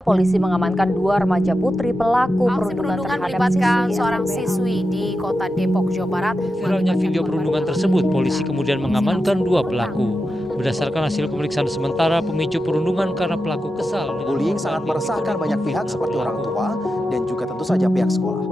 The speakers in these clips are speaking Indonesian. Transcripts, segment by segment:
Polisi mengamankan dua remaja putri pelaku Aksi perundungan perundungan terhadap melibatkan siswi seorang SMP. siswi di kota Depok, Jawa Barat. Viralnya video perundungan tersebut, polisi kemudian mengamankan dua pelaku. Berdasarkan hasil pemeriksaan sementara, pemicu perundungan karena pelaku kesal. Bullying sangat meresahkan banyak pihak seperti orang tua dan juga tentu saja pihak sekolah.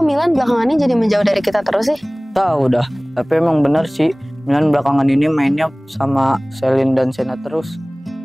Kok Milan belakangan ini jadi menjauh dari kita terus sih? Tahu dah, tapi emang bener sih Milan belakangan ini mainnya sama Selin dan Sena terus.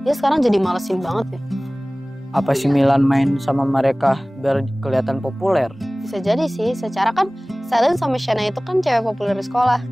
Dia sekarang jadi malesin banget ya. Apa sih Milan main sama mereka biar kelihatan populer? Bisa jadi sih, secara kan Selin sama Shana itu kan cewek populer di sekolah.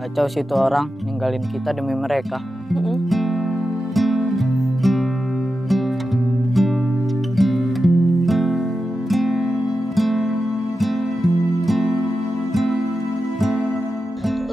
Kacau sih tuh orang ninggalin kita demi mereka. Mm-mm.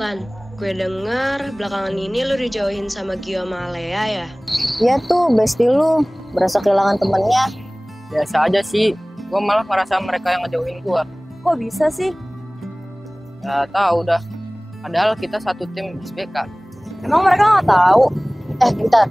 Lan, gue denger belakangan ini lu dijauhin sama Gio sama Alea ya? Iya tuh, bestie lu. Berasa kehilangan temennya. Biasa aja sih, gue malah merasa mereka yang ngejauhin gue. Kok bisa sih? Ya tahu dah, padahal kita satu tim SBK. Emang mereka nggak tahu? Eh, bentar.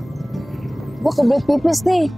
Gue kebelet pipis nih.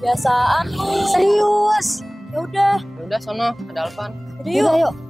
Biasaan lu. Serius. Ya udah. Ya udah sono, ada Alvan. Yuk. yuk. Eh,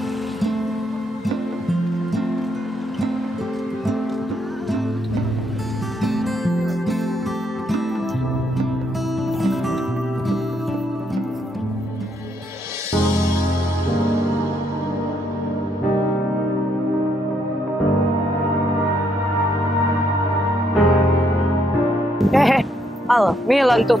Al, Milan tuh.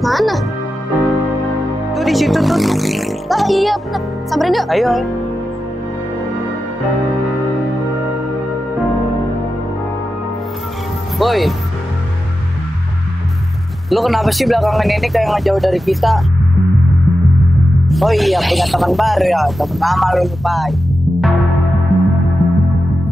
Mana? Tuh di situ tuh. Lah iya bener. Samperin yuk. Ayo, ayo. Boy, lu kenapa sih belakangan ini kayak ngejauh dari kita? Oh iya, punya teman baru ya, teman lama lu lupain.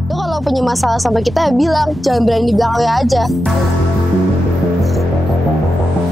Lu kalau punya masalah sama kita ya bilang, jangan berani di belakangnya aja.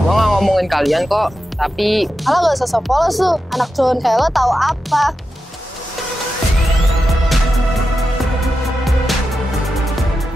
Gua nggak ngomongin kalian kok, tapi Kalau gak usah polos lu, anak culun kayak lo tahu apa.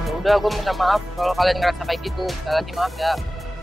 ya udah gue minta maaf kalau kalian ngerasa kayak gitu. Sekali lagi maaf ya.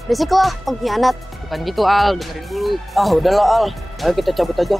Berisik lo, pengkhianat. Bukan gitu Al, dengerin dulu. Ah udahlah Al, ayo kita cabut aja.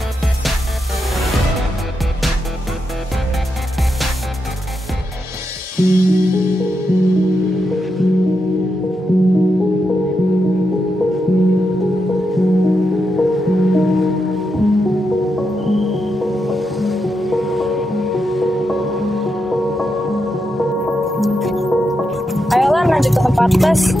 passe.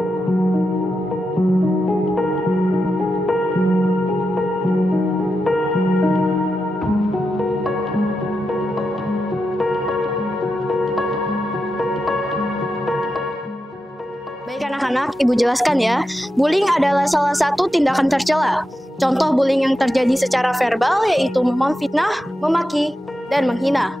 Ibu jelaskan ya. Bullying adalah salah satu tindakan tercela. Contoh bullying yang terjadi secara verbal yaitu memfitnah, memaki, dan menghina.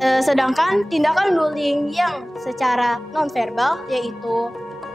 Eh, sedangkan tindakan bullying yang secara nonverbal yaitu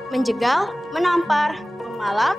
menjegal, menampar, memalak,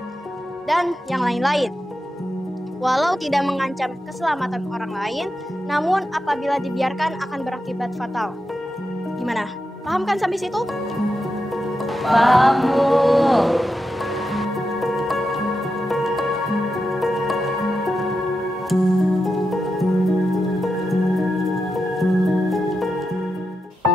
dan yang lain-lain. Walau tidak mengancam keselamatan orang lain, namun apabila dibiarkan akan berakibat fatal. Gimana? Paham kan sampai situ? Al,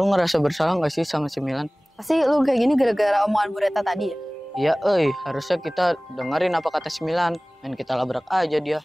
lu ngerasa bersalah nggak sih sama si Milan? Pasti lu kayak gini gara-gara omongan Bu Reta tadi ya? Iya, euy, harusnya kita dengerin apa kata si Milan. Main kita labrak aja dia.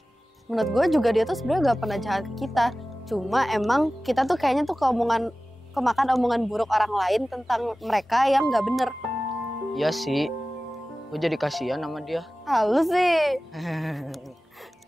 Menurut gue juga dia tuh sebenarnya gak pernah jahat ke kita cuma emang kita tuh kayaknya tuh keomongan kemakan omongan buruk orang lain tentang mereka yang nggak bener Iya sih. Gue jadi kasihan sama dia. halus sih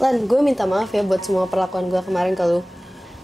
Lan, gue minta maaf ya buat semua perlakuan gue kemarin ke lu.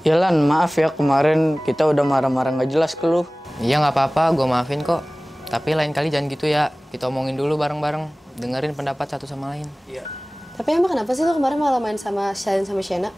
Ya Lan, maaf ya kemarin kita udah marah-marah nggak jelas ke lu. Iya nggak apa-apa, gue maafin kok. Tapi lain kali jangan gitu ya. Kita omongin dulu bareng-bareng, dengerin pendapat satu sama lain. Tapi emang kenapa sih lu kemarin malah main sama Shalin sama Shena?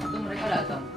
Itu mereka datang.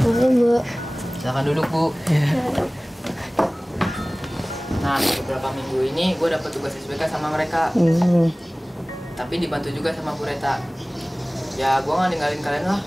Boleh, Bu. Silahkan duduk bu. Nah, minggu ini gue dapat tugas SBK sama mereka. Tapi dibantu juga sama Bu Reta. Ya, gue nggak ninggalin kalian lah.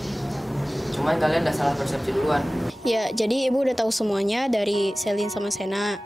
Cuman kalian udah salah persepsi duluan. Ya, jadi ibu udah tahu semuanya dari Selin sama Sena.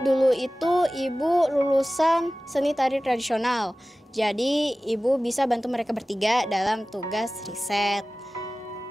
Dulu itu ibu lulusan seni tari tradisional. Jadi ibu bisa bantu mereka bertiga dalam tugas riset.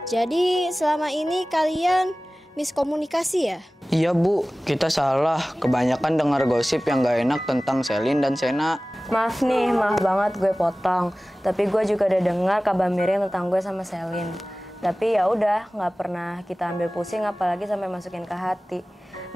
Jadi selama ini kalian miskomunikasi ya? Iya Bu, kita salah. Kebanyakan dengar gosip yang gak enak tentang Selin dan Sena. Maaf nih, maaf banget gue potong. Tapi gue juga udah dengar kabar miring tentang gue sama Selin. Tapi ya udah, nggak pernah kita ambil pusing, apalagi sampai masukin ke hati.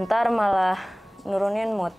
Ntar malah nurunin mood.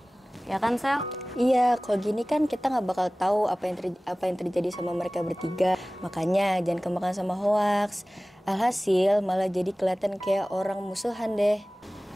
Ya kan, Sel? Iya, kalau gini kan kita nggak bakal tahu apa yang terj- apa yang terjadi sama mereka bertiga. Makanya jangan kemakan sama hoax. Alhasil malah jadi kelihatan kayak orang musuhan deh.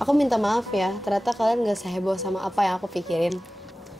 Aku minta maaf ya, ternyata kalian gak seheboh sama apa yang aku pikirin.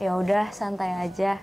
Ya udah, santai aja.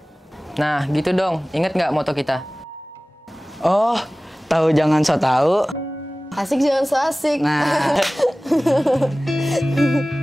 Nah, gitu dong. Ingat nggak moto kita? Oh, tahu jangan so tahu. Asik jangan so asik. Nah,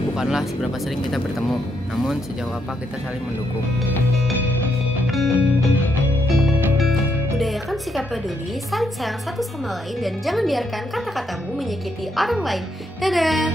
Bukanlah seberapa sering kita bertemu, namun sejauh apa kita saling mendukung. Budayakan sikap peduli, saling sayang satu sama lain, dan jangan biarkan kata-katamu menyakiti orang lain. Dadah!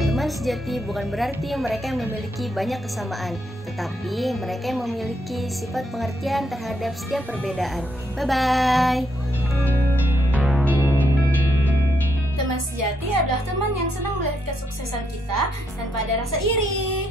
Teman sejati bukan berarti mereka yang memiliki banyak kesamaan, tetapi mereka yang memiliki sifat pengertian terhadap setiap perbedaan. Bye sejati adalah teman yang senang melihat kesuksesan kita tanpa ada rasa iri.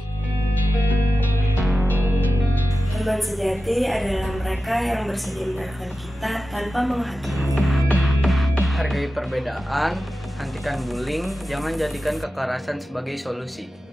Teman sejati adalah mereka yang bersedia mendengarkan kita tanpa menghakimi. hargai perbedaan, hentikan bullying, jangan jadikan kekerasan sebagai solusi.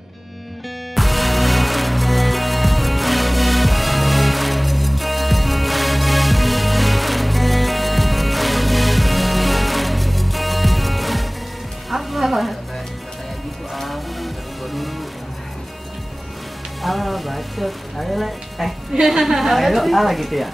Ayo, ah gitu ya.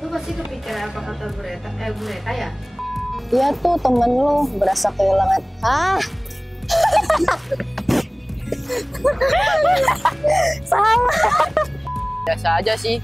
Lu pasti kepikiran apa kata Bu Reta, eh Bu Reta ya? Iya tuh temen lu berasa kehilangan. Ah, Biasa aja sih.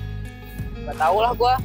Gak tau lah gua.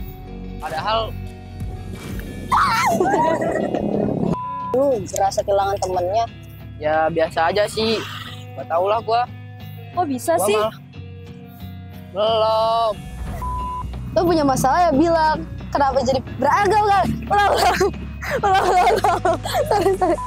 Padahal lu berasa kehilangan temennya. Ya biasa aja sih. Gak tau lah gua. Kok bisa Gua sih? malah- Belum. Lu punya masalah ya bilang. Kenapa jadi beragam kan? Ulang, ulang. Ulang, ulang, ulang. Sorry, sorry.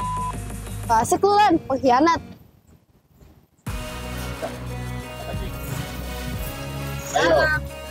Asik lu Lan, pengkhianat.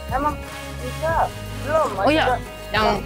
Emang bisa? Belum. Oh iya, yang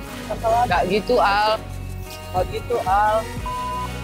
gak gitu Al. Gak gitu, Al.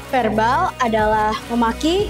Verbal adalah memaki,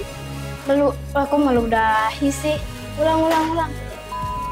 melu, aku meludahi sih. Ulang, ulang, ulang.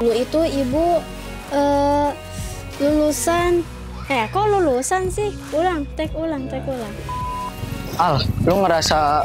Dulu itu ibu eh, lulusan, eh kok lulusan sih? Ulang, tek ulang, tek ulang. Al, lu ngerasa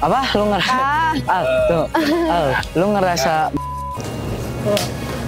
apa? Lu ngerasa? Al, tuh. Al, lu ngerasa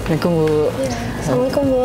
Assalamualaikum Bu. Assalamualaikum Bu.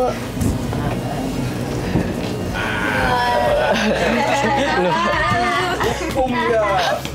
聪明啊。